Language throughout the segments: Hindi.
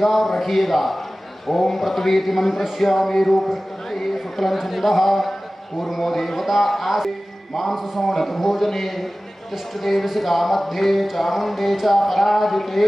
लीजिएगा और रखिएगा। ओम पृथ्वीति मंत्रस्य मेरु शुक्लं छन्दः। कूर्मो देवता आस मांस सोणत भोजने। तिष्ठते विसिका मध्ये चामुण्डे च पराजिते।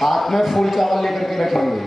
हाथ में फूल चावल लेकर के रखेंगे।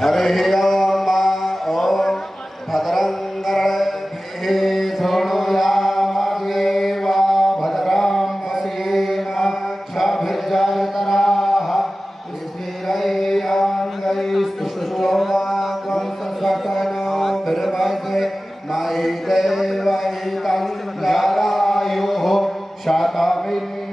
हरे राम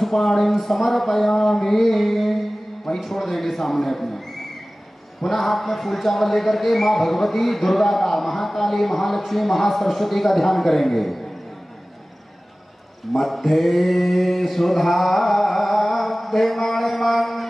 पुष्पाणिं समर्पयामि। वहीं छोड़ देंगे सामने अपने। पुनः हाथ में फूल चावल लेकर के माँ भगवती, दुर्गा का, महाकाली, महालक्ष्मी, महासरस्वती का ध्यान करेंगे। सुधा सुधाब्धे मणिमन्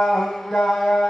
Ganga.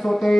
शैलसुते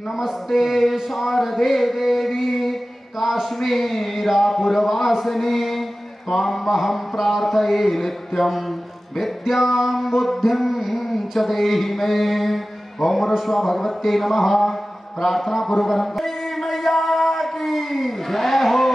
नमस्ते शारदे देवी, काश्मीरापुरवासिनी। त्वामहं प्रार्थये नित्यं विद्यां बुद्धिं च देहि मे। ओम ऋष्वा भगवते नमः। प्रार्थना पूर्वक मैया की जय हो।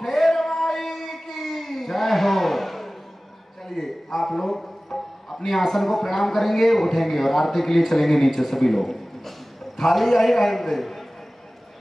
शेरवाई की जय हो। चलिए, आप लोग अपने आसन को प्रणाम करेंगे, उठेंगे और आरती के लिए चलेंगे नीचे सभी लोग। थाली आई रहेंगे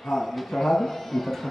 हाँ ये चढ़ा दो चढ़ा।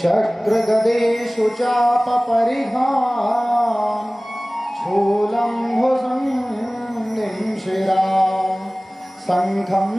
चक्रगदेषु चापपरिहां शूलं भुसन्निं शिरां शङ्खं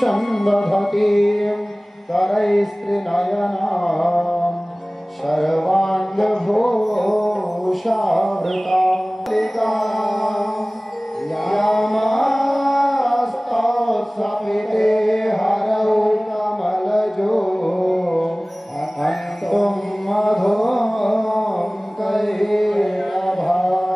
शन्दधतीं करैस्त्रिनयनां शर्वाङ्गभूषावृता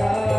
God.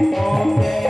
all day.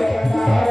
Hare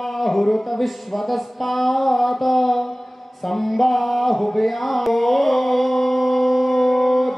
बाहुरुत विश्वतस्पात संबाहुभया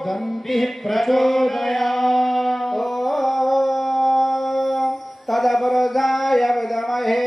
दन्ति प्रचोदया तदवरदाय विदमहे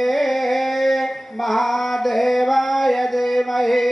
महादेवाय देमहे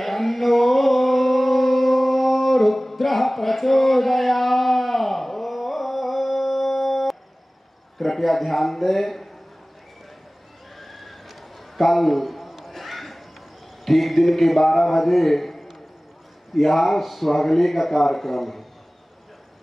तन्नो रुद्रः प्रचोदया कृपया ध्यान दें। कल ठीक दिन के 12 बजे यहाँ स्वागली का कार्यक्रम है।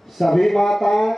सभी माताएँ,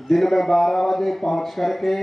दिन में 12 बजे पहुँच करके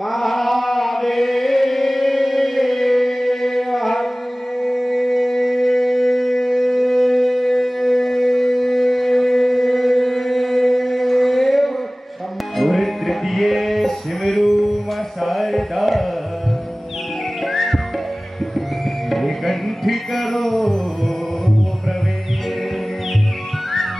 महादेव।